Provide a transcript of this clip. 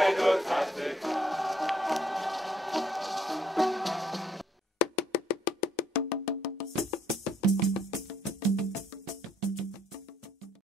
Fantastic.